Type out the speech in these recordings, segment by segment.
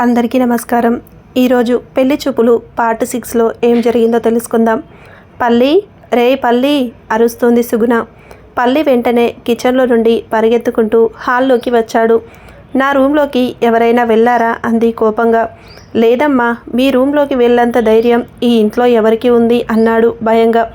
అందరికీ నమస్కారం. ఈరోజు పెళ్ళి చూపులు పార్ట్ సిక్స్లో ఏం జరిగిందో తెలుసుకుందాం. పల్లి రే పల్లి అరుస్తోంది సుగుణ. పల్లి వెంటనే కిచెన్లో నుండి పరిగెత్తుకుంటూ హాల్లోకి వచ్చాడు. నా రూమ్లోకి ఎవరైనా వెళ్ళారా? అంది కోపంగా. లేదమ్మా మీ రూమ్లోకి వెళ్ళంత ధైర్యం ఈ ఇంట్లో ఎవరికి ఉంది? అన్నాడు భయంగా.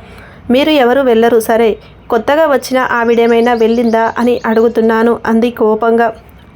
మీరు ఎవరు వెళ్ళరు సరే. కొత్తగా వచ్చిన ఆవిడేమైనా వెళ్ళిందా? అని అడుగుతున్నాను అంది కోపంగా.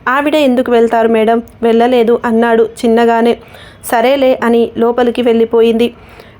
ఆవిడ ఎందుకు వెళ్తారు మేడం? వెళ్ళలేదు అన్నాడు చిన్నగానే. సరేలే అని లోపలికి వెళ్ళిపోయింది.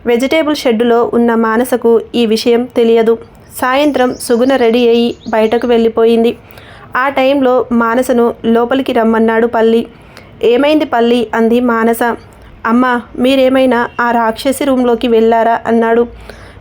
వెజిటేబుల్ షెడ్డులో ఉన్న మానసకు ఈ విషయం తెలియదు. సాయంత్రం సుగుణ రెడీ అయ్యి బయటకు వెళ్ళిపోయింది. ఆ టైంలో మానసను లోపలికి రమ్మన్నాడు పల్లి. ఏమైంది పల్లి? అంది మానస. అమ్మ మీరేమైనా ఆ రాక్షసి రూమ్లోకి వెళ్ళారా? అన్నాడు.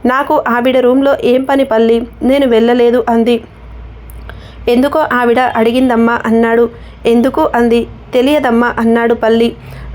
నాకు ఆవిడ రూమ్లో ఏం పని పల్లి? నేను వెళ్ళలేదు అంది. ఎందుకో ఆవిడ అడిగిందమ్మా అన్నాడు. ఎందుకు అంది. తెలియదమ్మా అన్నాడు పల్లి.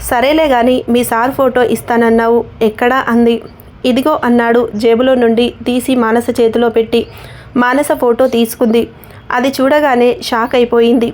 సరేలే గాని మీ సార్ ఫోటో ఇస్తానన్నావు. ఎక్కడా అంది. ఇదిగో అన్నాడు జేబులో నుండి తీసి మానస చేతిలో పెట్టి. మానస ఫోటో తీసుకుంది. అది చూడగానే షాక్ అయిపోయింది.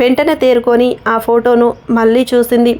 వెంటనే తేరుకొని ఆ ఫోటోను మళ్ళీ చూసింది.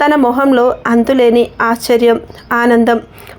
తన మొహంలో అంతులేని ఆశ్చర్యం ఆనందం.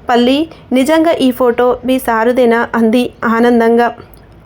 పల్లి నిజంగా ఈ ఫోటో మీ సారుదేనా? అంది ఆనందంగా.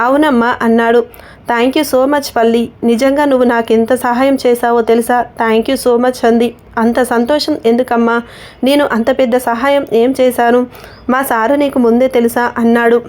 అవునమ్మా అన్నాడు. థ్యాంక్ యూ సో మచ్ పల్లి. నిజంగా నువ్వు నాకు ఎంత సహాయం చేశావో తెలుసా? థ్యాంక్ యూ సో మచ్ అంది. అంత సంతోషం ఎందుకమ్మా? నేను అంత పెద్ద సహాయం ఏం చేశాను? మా సారు నీకు ముందే తెలుసా? అన్నాడు.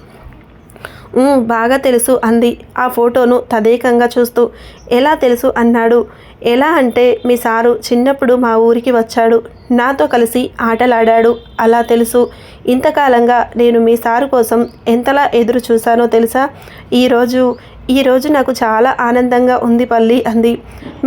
బాగా తెలుసు అంది. ఆ ఫోటోను తదేకంగా చూస్తూ. ఎలా తెలుసు? అన్నాడు. ఎలా అంటే మీ సారు చిన్నప్పుడు మా ఊరికి వచ్చాడు. నాతో కలిసి ఆటలాడాడు. అలా తెలుసు. ఇంతకాలంగా నేను మీ సారు కోసం ఎంతలా ఎదురు చూశానో తెలుసా? ఈరోజు ఈరోజు నాకు చాలా ఆనందంగా ఉంది పల్లి అంది.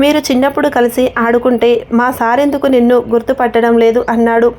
మీరు చిన్నప్పుడు కలిసి ఆడుకుంటే మా సారెందుకు నిన్ను గుర్తుపట్టడం లేదు అన్నాడు.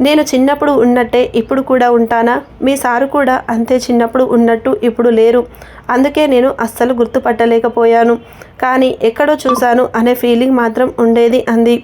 నేను చిన్నప్పుడు ఉన్నట్టే ఇప్పుడు కూడా ఉంటానా? మీ సారు కూడా అంతే చిన్నప్పుడు ఉన్నట్టు ఇప్పుడు లేరు. అందుకే నేను అస్సలు గుర్తుపట్టలేకపోయాను. కానీ ఎక్కడో చూశాను అనే ఫీలింగ్ మాత్రం ఉండేది అంది.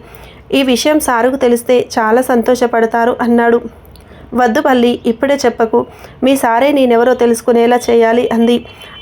ఈ విషయం సారుకు తెలిస్తే చాలా సంతోషపడతారు అన్నాడు. వద్దు పల్లి ఇప్పుడే చెప్పకు. మీ సారే నేనెవరో తెలుసుకునేలా చేయాలి అంది.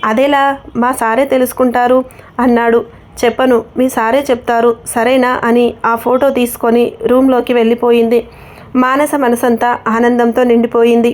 అదేలా మా సారే తెలుసుకుంటారు అన్నాడు. చెప్పను మీ సారే చెప్తారు సరేనా అని ఆ ఫోటో తీసుకొని రూమ్లోకి వెళ్ళిపోయింది. మానస మనసంతా ఆనందంతో నిండిపోయింది.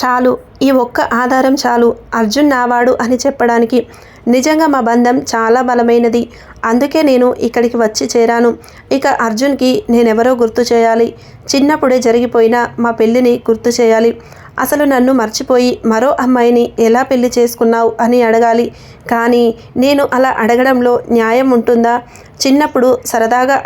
చాలు. ఈ ఒక్క ఆధారం చాలు. అర్జున్ నావాడు అని చెప్పడానికి నిజంగా మా బంధం చాలా బలమైనది. అందుకే నేను ఇక్కడికి వచ్చి చేరాను. ఇక అర్జున్కి నేనెవరో గుర్తు చేయాలి. చిన్నప్పుడే జరిగిపోయిన మా పెళ్ళిని గుర్తు చేయాలి. అసలు నన్ను మర్చిపోయి మరో అమ్మాయిని ఎలా పెళ్ళి చేసుకున్నావు అని అడగాలి. కానీ నేను అలా అడగడంలో న్యాయం ఉంటుందా? చిన్నప్పుడు సరదాగా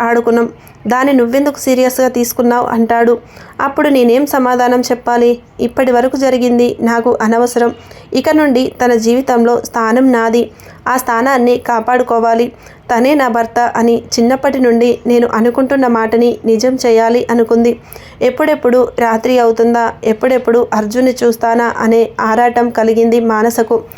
ఆడుకున్నాం. దాన్ని నువ్వెందుకు సీరియస్గా తీసుకున్నావు? అంటాడు. అప్పుడు నేనేం సమాధానం చెప్పాలి? ఇప్పటి వరకు జరిగింది నాకు అనవసరం. ఇక నుండి తన జీవితంలో స్థానం నాది. ఆ స్థానాన్ని కాపాడుకోవాలి. తనే నా భర్త అని చిన్నప్పటి నుండి నేను అనుకుంటున్న మాటని నిజం చేయాలి అనుకుంది. ఎప్పుడెప్పుడు రాత్రి అవుతుందా? ఎప్పుడెప్పుడు అర్జున్ని చూస్తానా? అనే ఆరాటం కలిగింది మానసకు.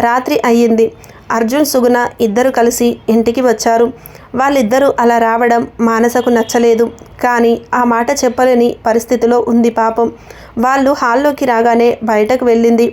రాత్రి అయ్యింది. అర్జున్ సుగుణ ఇద్దరు కలిసి ఇంటికి వచ్చారు. వాళ్ళిద్దరూ అలా రావడం మానసకు నచ్చలేదు. కానీ ఆ మాట చెప్పలేని పరిస్థితిలో ఉంది పాపం. వాళ్ళు హాల్లోకి రాగానే బయటకు వెళ్ళింది.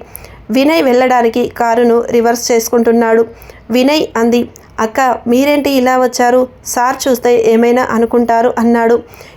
వినయ్ వెళ్ళడానికి కారును రివర్స్ చేసుకుంటున్నాడు. వినయ్ అంది అక్క మీరేంటి ఇలా వచ్చారు? సార్ చూస్తే ఏమైనా అనుకుంటారు? అన్నాడు.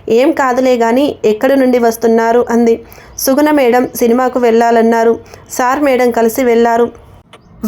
ఏం కాదులే కానీ ఎక్కడి నుండి వస్తున్నారు? అంది. సుగుణ మేడం సినిమాకు వెళ్ళాలన్నారు. సార్ మేడం కలిసి వెళ్ళారు.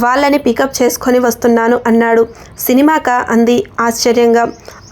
వాళ్ళని పికప్ చేసుకొని వస్తున్నాను అన్నాడు. సినిమాక అంది ఆశ్చర్యంగా.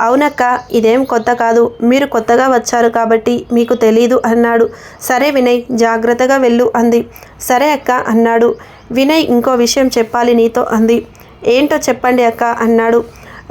అవునక్క ఇదేం కొత్త కాదు. మీరు కొత్తగా వచ్చారు కాబట్టి మీకు తెలీదు అన్నాడు. సరే వినయ్ జాగ్రత్తగా వెళ్ళు అంది. సరే అక్క అన్నాడు. వినయ్ ఇంకో విషయం చెప్పాలి నీతో అంది. ఏంటో చెప్పండి అక్క అన్నాడు.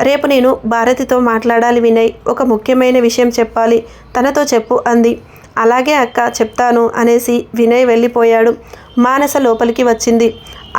రేపు నేను భారతితో మాట్లాడాలి వినయ్. ఒక ముఖ్యమైన విషయం చెప్పాలి. తనతో చెప్పు అంది. అలాగే అక్క చెప్తాను అనేసి వినయ్ వెళ్ళిపోయాడు. మానస లోపలికి వచ్చింది.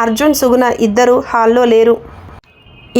అర్జున్ సుగుణ ఇద్దరు హాల్లో లేరు.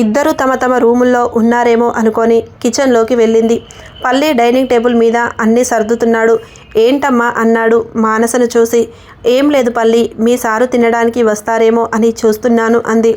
ఇద్దరు తమ తమ రూముల్లో ఉన్నారేమో అనుకొని కిచెన్లోకి వెళ్ళింది. పల్లి డైనింగ్ టేబుల్ మీద అన్నీ సర్దుతున్నాడు. ఏంటమ్మా అన్నాడు మానసను చూసి. ఏం లేదు పల్లి మీ సారు తినడానికి వస్తారేమో అని చూస్తున్నాను అంది.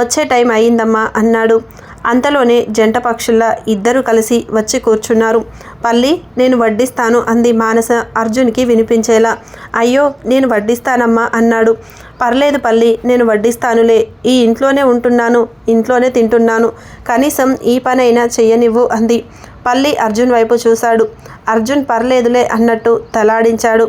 వచ్చే టైం అయ్యిందమ్మా అన్నాడు. అంతలోనే జంట పక్షుల్లా ఇద్దరు కలిసి వచ్చి కూర్చున్నారు. పల్లి నేను వడ్డిస్తాను అంది మానస అర్జున్కి వినిపించేలా. అయ్యో నేను వడ్డిస్తానమ్మా అన్నాడు. పర్లేదు పల్లి నేను వడ్డిస్తానులే. ఈ ఇంట్లోనే ఉంటున్నాను ఇంట్లోనే తింటున్నాను. కనీసం ఈ పనైనా చెయ్యనివ్వు అంది. పల్లి అర్జున్ వైపు చూశాడు. అర్జున్ పర్లేదులే అన్నట్టు తలాడించాడు.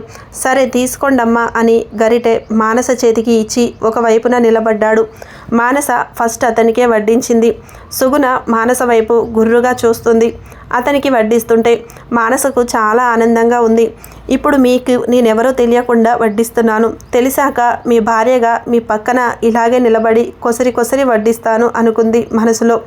సరే తీసుకోండమ్మా అని గరిటె మానస చేతికి ఇచ్చి ఒకవైపున నిలబడ్డాడు. మానస ఫస్ట్ అతనికే వడ్డించింది. సుగుణ మానస వైపు గుర్రుగా చూస్తుంది. అతనికి వడ్డిస్తుంటే మానసకు చాలా ఆనందంగా ఉంది. ఇప్పుడు మీకు నేనెవరో తెలియకుండా వడ్డిస్తున్నాను. తెలిసాక మీ భార్యగా మీ పక్కన ఇలాగే నిలబడి కొసరి కొసరి వడ్డిస్తాను అనుకుంది మనసులో.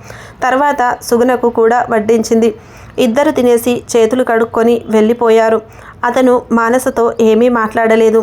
తర్వాత సుగుణకు కూడా వడ్డించింది. ఇద్దరు తినేసి చేతులు కడుక్కొని వెళ్ళిపోయారు. అతను మానసతో ఏమీ మాట్లాడలేదు.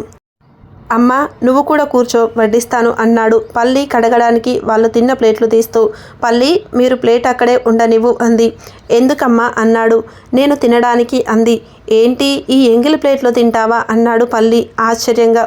అమ్మా నువ్వు కూడా కూర్చో వడ్డిస్తాను అన్నాడు. పల్లి కడగడానికి వాళ్ళు తిన్న ప్లేట్లు తీస్తూ పల్లి మీరు ప్లేట్ అక్కడే ఉండనివ్వు అంది. ఎందుకమ్మా? అన్నాడు. నేను తినడానికి అంది. ఏంటి ఈ ఎంగిలి ప్లేట్లో తింటావా? అన్నాడు పల్లి ఆశ్చర్యంగా.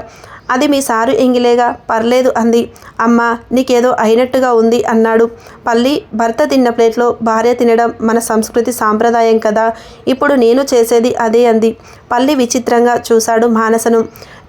అది మీ సారు ఎంగిలేగా? పర్లేదు అంది. అమ్మ నీకేదో అయినట్టుగా ఉంది అన్నాడు. పల్లి భర్త తిన్న ప్లేట్లో భార్య తినడం మన సంస్కృతి సాంప్రదాయం కదా ఇప్పుడు నేను చేసేది అదే అంది. పల్లి విచిత్రంగా చూశాడు మానసను.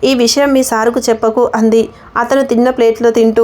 ఈ విషయం మీ సారుకు చెప్పకు అంది. అతను తిన్న ప్లేట్లో తింటూ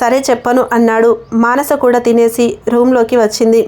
సరే చెప్పను అన్నాడు. మానస కూడా తినేసి రూమ్లోకి వచ్చింది.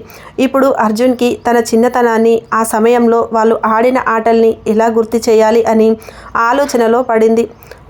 ఇప్పుడు అర్జున్కి తన చిన్నతనాన్ని ఆ సమయంలో వాళ్ళు ఆడిన ఆటల్ని ఎలా గుర్తు చేయాలి అని ఆలోచనలో పడింది.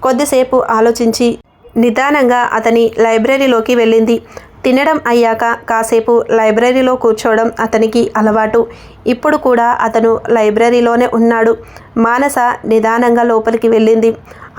కొద్దిసేపు ఆలోచించి నిదానంగా అతని లైబ్రరీలోకి వెళ్ళింది. తినడం అయ్యాక కాసేపు లైబ్రరీలో కూర్చోవడం అతనికి అలవాటు. ఇప్పుడు కూడా అతను లైబ్రరీలోనే ఉన్నాడు. మానస నిదానంగా లోపలికి వెళ్ళింది.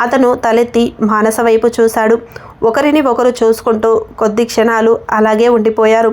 అతను తలెత్తి మానస వైపు చూశాడు. ఒకరిని ఒకరు చూసుకుంటూ కొద్ది క్షణాలు అలాగే ఉండిపోయారు.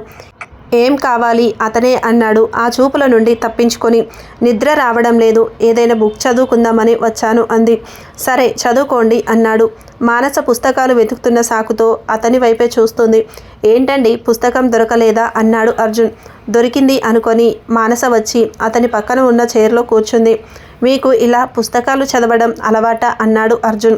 ఏం కావాలి? అతనే అన్నాడు. ఆ చూపుల నుండి తప్పించుకొని నిద్ర రావడం లేదు. ఏదైనా బుక్ చదువుకుందామని వచ్చాను అంది. సరే చదువుకోండి అన్నాడు. మానస పుస్తకాలు వెతుకుతున్న సాకుతో అతని వైపే చూస్తుంది. ఏంటండి? పుస్తకం దొరకలేదా? అన్నాడు అర్జున్. దొరికింది అనుకొని మానస వచ్చి అతని పక్కన ఉన్న చైర్లో కూర్చుంది. మీకు ఇలా పుస్తకాలు చదవడం అలవాట? అన్నాడు అర్జున్.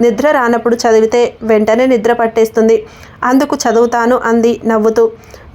నిద్ర రానప్పుడు చదివితే వెంటనే నిద్ర పట్టేస్తుంది. అందుకు చదువుతాను అంది నవ్వుతూ.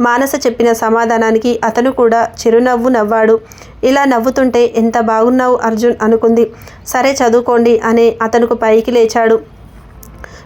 మానస చెప్పిన సమాధానానికి అతను కూడా చిరునవ్వు నవ్వాడు. ఇలా నవ్వుతుంటే ఎంత బాగున్నావు అర్జున్ అనుకుంది. సరే చదువుకోండి అనే అతనుకు పైకి లేచాడు.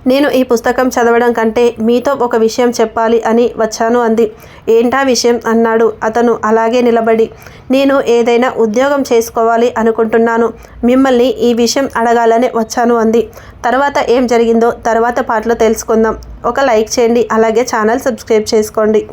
నేను ఈ పుస్తకం చదవడం కంటే మీతో ఒక విషయం చెప్పాలి అని వచ్చాను అంది. ఏంటా విషయం? అన్నాడు. అతను అలాగే నిలబడి. నేను ఏదైనా ఉద్యోగం చేసుకోవాలి అనుకుంటున్నాను. మిమ్మల్ని ఈ విషయం అడగాలని వచ్చాను అంది. తర్వాత ఏం జరిగిందో తర్వాత పాటలో తెలుసుకుందాం. ఒక లైక్ చేయండి. అలాగే ఛానల్ సబ్స్క్రైబ్ చేసుకోండి.